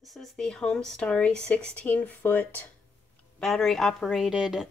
This is the Homestarry 16 foot battery operated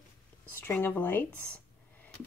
string of lights.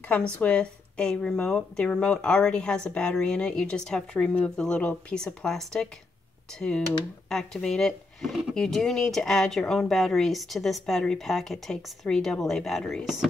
Comes with a remote. The remote already has a battery in it. You just have to remove the little piece of plastic to activate it. You do need to add your own batteries to this battery pack. It takes three AA batteries.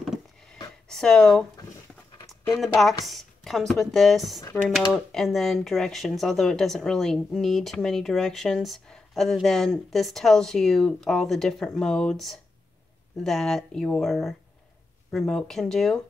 So in the box comes with this remote and then directions, although it doesn't really need too many directions other than this tells you all the different modes that your remote can do.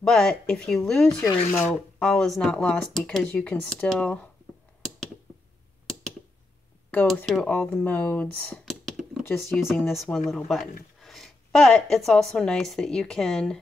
But if you lose your remote, all is not lost because you can still go through all the modes just using this one little button. But it's also nice that you can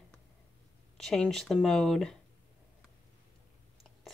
change the mode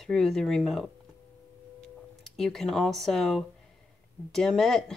through the remote. You can also dim it,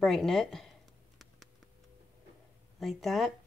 brighten it, like that.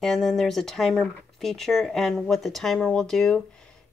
And then there's a timer feature, and what the timer will do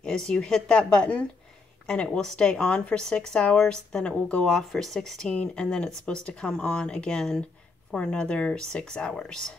is you hit that button and it will stay on for six hours, then it will go off for 16, and then it's supposed to come on again for another six hours.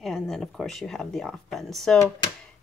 And then, of course, you have the off button. So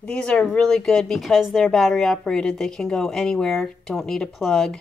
these are really good because they're battery operated. They can go anywhere, don't need a plug.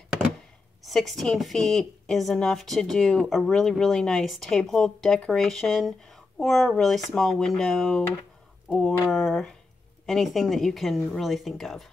16 feet is enough to do a really, really nice table decoration or a really small window or anything that you can really think of.